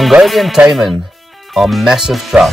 Mongolian taimen are massive trout.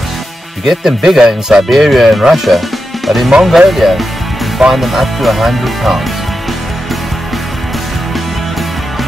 You get them bigger in Siberia and Russia, but in Mongolia you find them up to 100 pounds.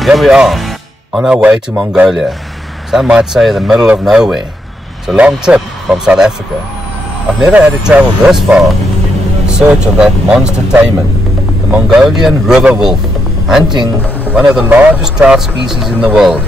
Here we are, on our way to Mongolia. Some might say the middle of nowhere. It's a long trip from South Africa. I've never had to travel this far in search of that monster taimen, the Mongolian river wolf, hunting one of the largest trout species in the world.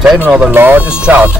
Taimen are the largest trout,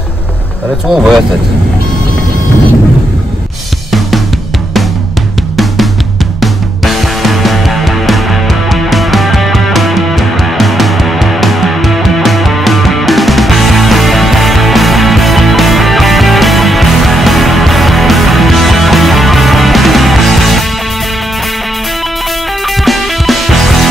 but it's all worth it.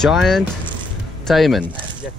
Giant taimen. Yes.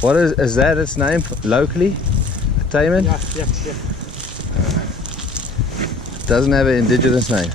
What is is that its name locally? A taimen? Yes, yes, yes. Doesn't have an indigenous name.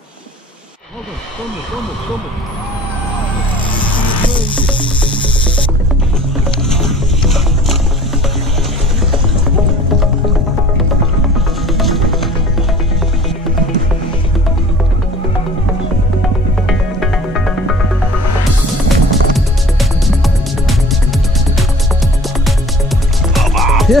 Yay!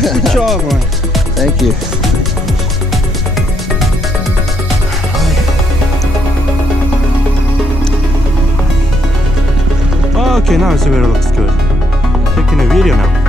Good job, man. Thank you. Okay, now it's where it looks good. Taking a video now.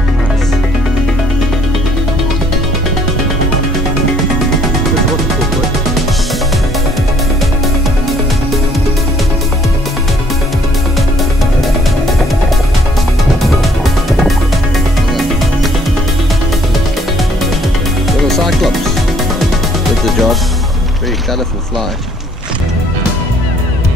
Colourful fly.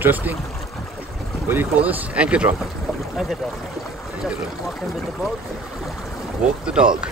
Drifting. What do you call this? Anchor drop. Anchor drop. Just walking with the boat Walk the dog.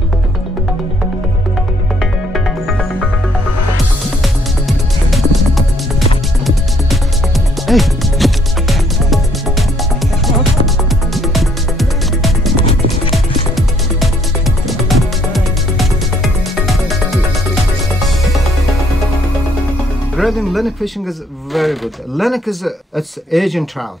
Lenok fishing is very good. Lenok is a, it's Asian trout.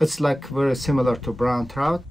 It's like very similar to brown trout.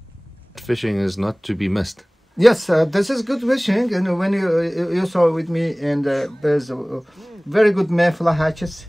Fishing is not to be missed. Yes, uh, this is good fishing. And when you you saw with me, and uh, there's uh, very good mayfly hatches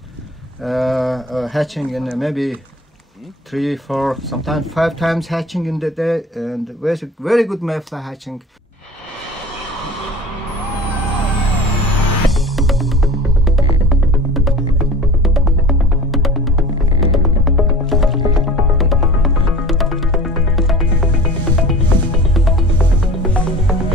uh, uh, hatching in uh, maybe three, four, sometimes five times hatching in the day, and very very good mayfly hatching.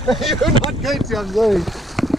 You're not going to, I'm sorry.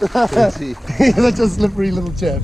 That's a slippery little chap.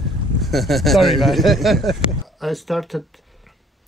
Sorry, man. I started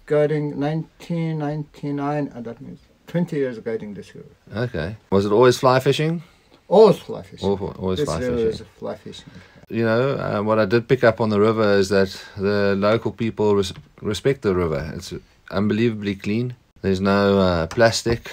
guiding 1999, and that means 20 years guiding this river. Okay. Was it always fly fishing? Always fly fishing. Always, always this fly fishing. is fly fishing. You know, um, what I did pick up on the river is that the local people res- respect the river. It's unbelievably clean. There's no uh, plastic.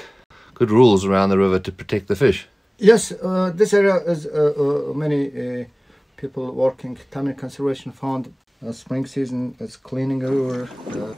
Good rules around the river to protect the fish. Yes, uh, this area is uh, uh, many uh, people working. Taimen Conservation Fund. Uh, spring season is cleaning the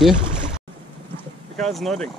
Thank you. The guy's nodding.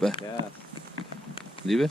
Deeper. Yeah. Leave it.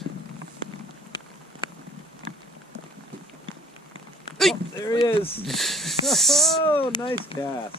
There he is. oh, nice cast.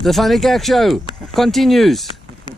The Funny Gag Show continues.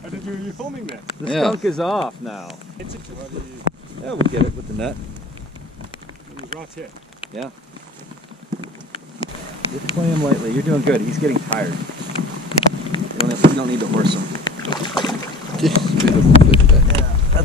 How did you, you filming that? The Yeah. skunk is off now. It's a Yeah, we'll get it with the net. He's right here. Yeah. Just play him lightly. You're doing good. He's getting tired. You don't, you don't need to horse him.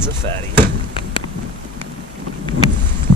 That's a fatty.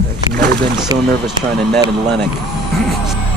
Actually, never been so nervous trying to net in Lenok.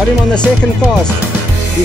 Got him on the second cast. He,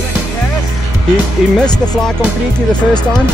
he, he missed the fly completely the first time.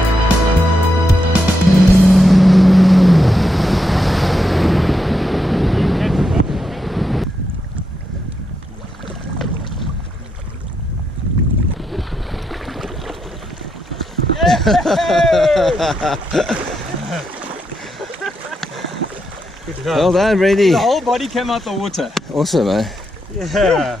Good well done, Randy. The whole body came out the water. Awesome, eh? Yeah.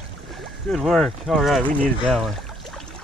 Good work. All right, we needed that one.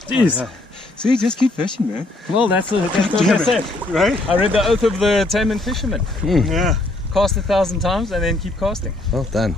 Jeez. Right. See, just keep fishing, man. Well, that's, a, that's what I said. Right? I read the oath of the Taimen fisherman. Mm. Yeah. Cast a thousand times and then keep casting. Well done.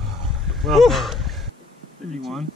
Well Woo. done. 31.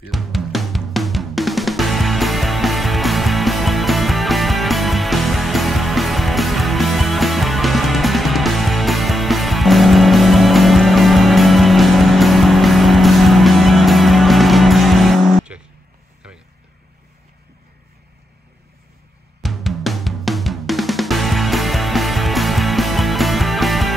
31.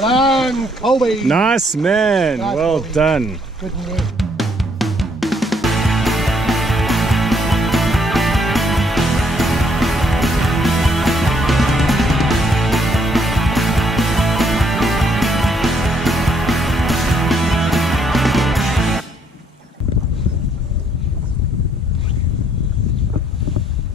Done, Colby. Nice man. Nice well one. done.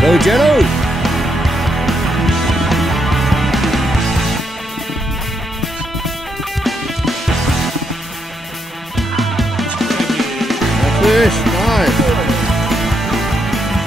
Go, Jello! Fish, nice.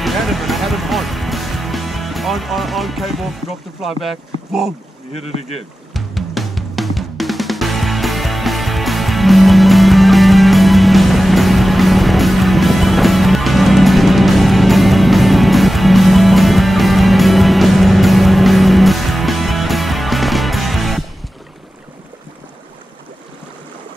You had him and I him on. On, on, on, came off, dropped the fly back, boom, hit it again.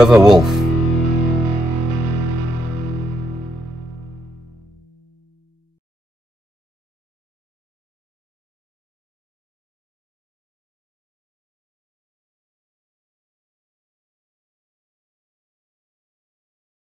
River wolf.